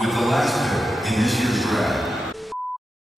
With the last pick in this year's draft.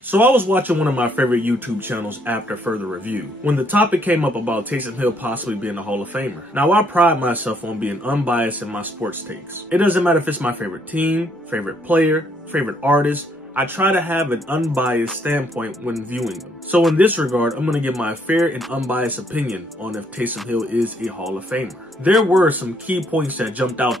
So I was watching one of my favorite YouTube channels after further review when the topic came up about Taysom Hill possibly being a Hall of Famer. Now I pride myself on being unbiased in my sports takes. It doesn't matter if it's my favorite team, favorite player, favorite artist, I try to have an unbiased standpoint when viewing them. So in this regard, I'm going to give my fair and unbiased opinion on if Taysom Hill is a Hall of Famer. There were some key points that jumped out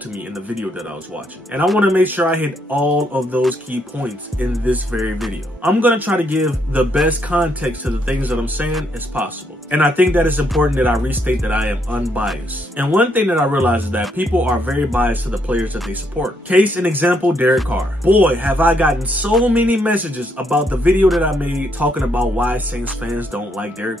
to me in the video that I was watching. And I want to make sure I hit all of those key points in this very video. I'm going to try to give the best context to the things that I'm saying as possible. And I think that it's important that I restate that I am unbiased. And one thing that I realize is that people are very biased to the players that they support. Case in example, Derek Carr. Boy, have I gotten so many messages about the video that I made talking about why Saints fans don't like Derek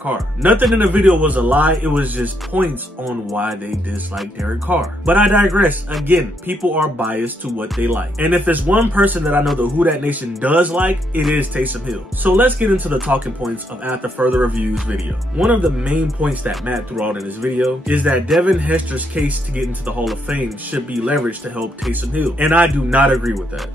Carr. Nothing in the video was a lie. It was just points on why they dislike Derek Carr. But I digress. Again, people are biased to what they like. And if it's one person that I know the Who Dat Nation does like, it is Taysom Hill. So let's get into the talking points of After Further Reviews video. One of the main points that Matt threw out in his video is that Devin Hester's case to get into the Hall of Fame should be leveraged to help Taysom Hill. And I do not agree with that.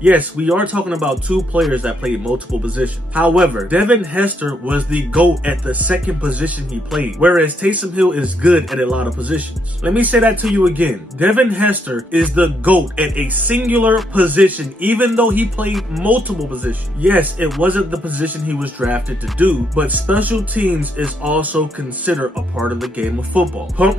Yes, we are talking about two players that played multiple positions. However, Devin Hester was the GOAT at the second position he played, whereas Taysom Hill is good at a lot of positions. Let me say that to you again. Devin Hester is the GOAT at a singular position, even though he played multiple positions. Yes, it wasn't the position he was drafted to do, but special teams is also considered a part of the game of football. Punt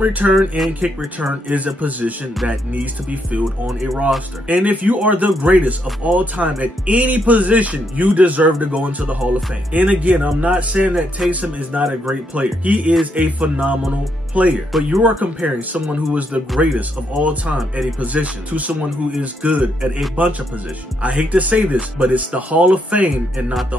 return and kick return is a position that needs to be filled on a roster. And if you are the greatest of all time at any position, you deserve to go into the Hall of Fame. And again, I'm not saying that Taysom is not a great player. He is a phenomenal player, but you are comparing someone who is the greatest of all time at a position to someone who is good at a bunch of positions. I hate to say this, but it's the Hall of Fame and not the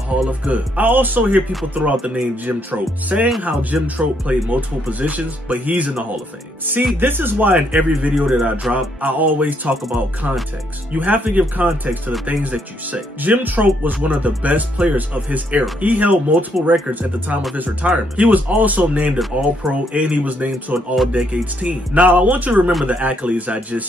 Hall of Good. I also hear people throw out the name Jim Thorpe, saying how Jim Thorpe played multiple positions, but he's in the Hall of Fame. See, this is why in every video that I drop, I always talk about context. You have to give context to the things that you say. Jim Thorpe was one of the best players of his era. He held multiple records at the time of his retirement. He was also named an All-Pro and he was named to an All-Decades team. Now, I want you to remember the accolades I just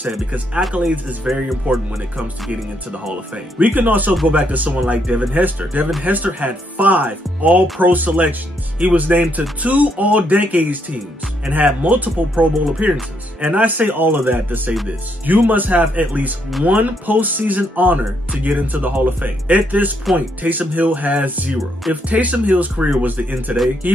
said because accolades is very important when it comes to getting into the Hall of Fame. We can also go back to someone like Devin Hester. Devin Hester had five All-Pro selections. He was named to two All-Decades teams and had multiple Pro Bowl appearances. And I say all of that to say this. You must have at least one postseason honor to get into the Hall of Fame. At this point, Taysom Hill has zero. If Taysom Hill's career was to end today, he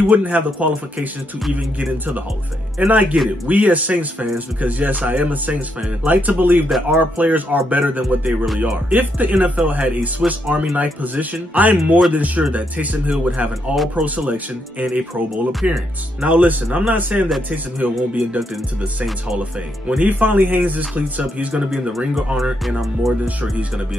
wouldn't have the qualifications to even get into the Hall of Fame. And I get it. We as Saints fans, because yes, I am a Saints fan, like to believe that our players are better than what they really are. If the NFL had a Swiss Army knife position, I'm more than sure that Taysom Hill would have an all-pro selection and a Pro Bowl appearance. Now listen, I'm not saying that Taysom Hill won't be inducted into the Saints Hall of Fame. When he finally hangs his cleats up, he's going to be in the Ring of Honor, and I'm more than sure he's going to be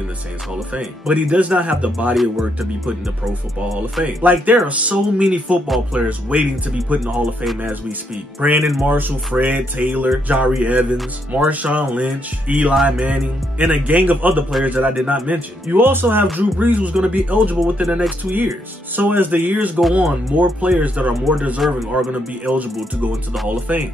in the Saints Hall of Fame. But he does not have the body of work to be put in the Pro Football Hall of Fame. Like, there are so many football players waiting to be put in the Hall of Fame as we speak. Brandon Marshall, Fred Taylor, Jahri Evans, Marshawn Lynch, Eli Manning, and a gang of other players that I did not mention. You also have Drew Brees who's going to be eligible within the next two years. So as the years go on, more players that are more deserving are going to be eligible to go into the Hall of Fame.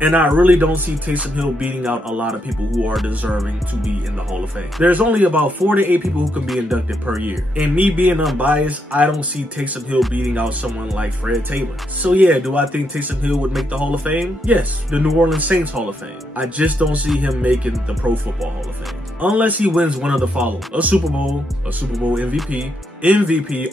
And I really don't see Taysom Hill beating out a lot of people who are deserving to be in the Hall of Fame. There's only about four to eight people who can be inducted per year. And me being unbiased, I don't see Taysom Hill beating out someone like Fred Taylor. So yeah, do I think Taysom Hill would make the Hall of Fame? Yes, the New Orleans Saints Hall of Fame. I just don't see him making the Pro Football Hall of Fame. Unless he wins one of the following. A Super Bowl, a Super Bowl MVP, MVP,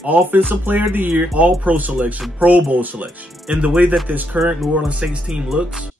Offensive Player of the Year, All-Pro selection, Pro Bowl selection. And the way that this current New Orleans Saints team looks,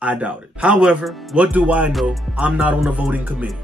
I doubt it. However, what do I know? I'm not on the voting committee.